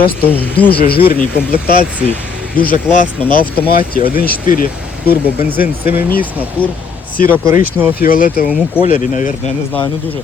просто в дуже жирній комплектації, дуже класно, на автоматі, 1.4 турбо бензин, семимісна, тур сіро-коричневого фіолетовому кольорі, навірно, я не знаю, ну дуже,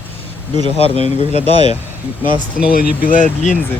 дуже гарно він виглядає. У нас встановлені біле лінзи,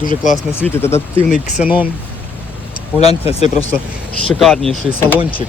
дуже класно світить, адаптивний ксенон. Погляньте на цей просто шикарніший салончик.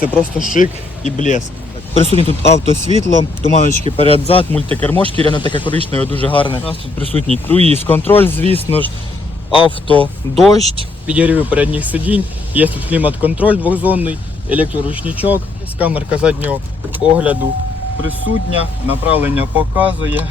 Це просто шик і блеск. Присутні тут автосвітло, туманочки перед-зад, мультикермо шкіряне таке коричневе, дуже гарне. У нас тут присутній круїз-контроль, звісно ж, авто, дощ, підігріви передніх сидінь, є тут клімат-контроль двохзонний, електроручничок, камерка заднього огляду присутня, направлення показує.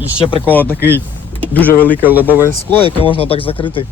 І ще прикол такий дуже велике лобове скло, яке можна так закрити.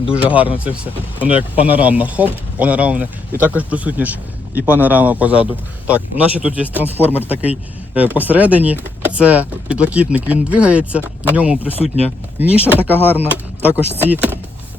Дуже гарно це все. Воно як панорамна, хоп, панорамне. І також присутня ж і панорама позаду. Так, у нас ще тут є трансформер такий е, посередині. Це підлокітник, він двигається, в ньому присутня ніша така гарна. Також ці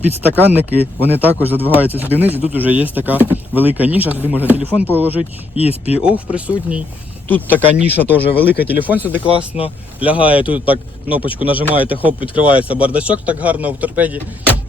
підстаканники, вони також задвигаються сюди вниз, і тут вже є така велика ніша, сюди можна телефон положити, ESP OFF присутній. Тут така ніша теж велика, телефон сюди класно лягає. Тут так кнопочку нажимаєте, хоп, відкривається бардачок так гарно в торпеді.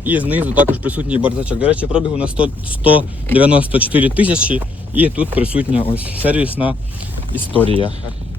І знизу також присутній бардачок. До речі, пробігу на 100, 194 тисячі. І тут присутня ось сервісна історія.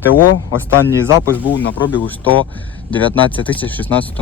ТО останній запис був на пробігу 119 тисяч в 2016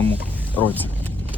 році.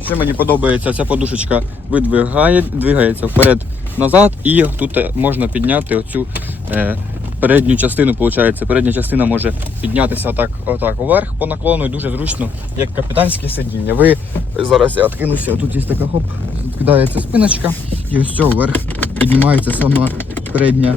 Ще мені подобається ця подушечка видвигає, двигається вперед-назад, і тут е, можна підняти оцю е, передню частину. Виходить, передня частина може піднятися так, отак вверх по наклону і дуже зручно, як капітанське сидіння. Ви зараз я відкинуся, тут є така хоп, відкидається спиночка, і ось цього вверх піднімається сама передня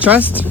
часть.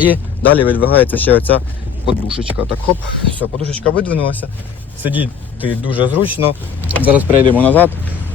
І далі видвигається ще оця подушечка. Так, хоп, все, подушечка видвинулася. Сидіти дуже зручно. Зараз перейдемо назад.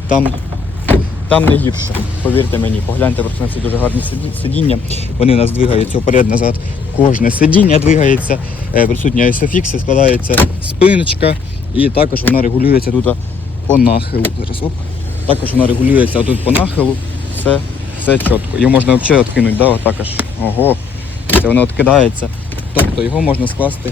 Там, там не гірше, повірте мені, погляньте просто на ці дуже гарні сидіння. Вони у нас двигаються вперед-назад. Кожне сидіння двигається, Е, присутня ISOFX, складається спиночка, і також вона регулюється тут по нахилу. Зараз оп. Також вона регулюється тут по нахилу. Все, все чітко. Його можна взагалі відкинути, да, отак аж. Ого. Це воно відкидається. Тобто його можна скласти.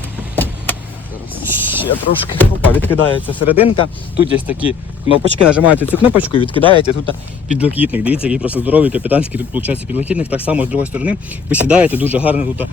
Ще трошки. Опа, відкидається серединка. Тут є такі кнопочки. Нажимаєте цю кнопочку і відкидається тут підлокітник. Дивіться, який просто здоровий капітанський тут виходить підлокітник. Так само з другої сторони ви сідаєте, дуже гарно тут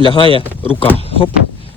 лягає рука. Хоп.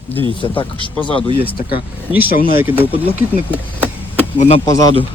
Дивіться, також позаду є така ніша, вона як іде у підлокітнику. Вона позаду.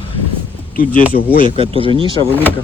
Тут є ого, яка теж ніша велика.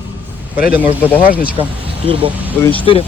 Перейдемо ж до багажничка. Турбо 1.4.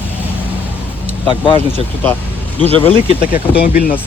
Так, багажничок тут дуже великий, так як автомобіль у нас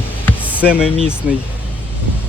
семимісний.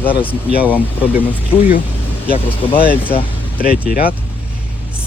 Зараз я вам продемонструю, як розкладається третій ряд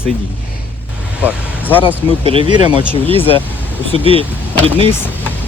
сидінь. Так, зараз ми перевіримо, чи влізе сюди під низ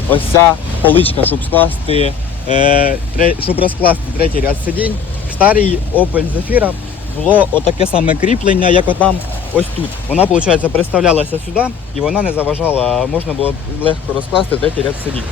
ось ця поличка, щоб скласти, е, тре- щоб розкласти третій ряд сидінь. В старій Opel Zafira було отаке саме кріплення, як отам ось тут. Вона, виходить, переставлялася сюди і вона не заважала, можна було легко розкласти третій ряд сидінь.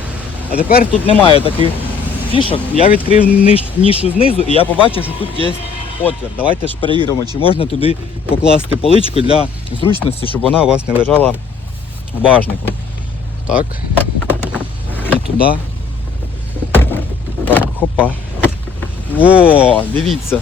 А тепер тут немає таких фішок. Я відкрив нішу знизу і я побачив, що тут є отвір. Давайте ж перевіримо, чи можна туди покласти поличку для зручності, щоб вона у вас не лежала в багажнику. Так. І туди. Так, хопа. Во, дивіться.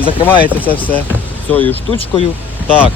І закривається це все цією штучкою. Так.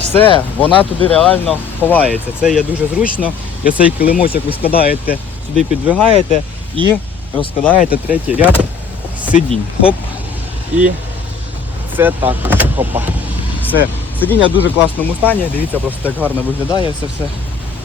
Все, вона туди реально ховається. Це є дуже зручно. І цей килимочок ви складаєте, сюди підвигаєте і розкладаєте третій ряд сидінь. Хоп. І це також. Хопа. Все. Сидіння в дуже класному стані. Дивіться просто як гарно виглядає це все.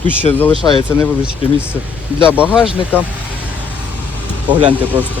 Тут ще залишається невеличке місце для багажника. Погляньте просто.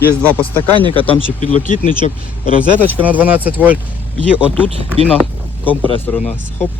Є два подстаканника, там ще підлокітничок, розеточка на 12 вольт. І отут піна компресор у нас. Хоп.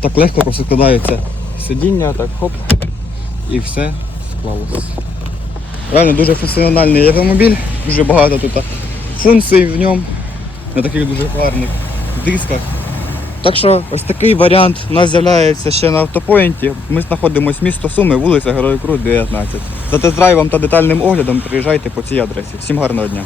Так легко просто сидіння, так хоп. І все склалось. Реально дуже функціональний автомобіль, дуже багато тут функцій в ньому на таких дуже гарних дисках. Так що ось такий варіант у нас з'являється ще на автопоінті. Ми знаходимося місто Суми, вулиця Герой Крут, 19. За тест-драйвом та детальним оглядом приїжджайте по цій адресі. Всім гарного дня!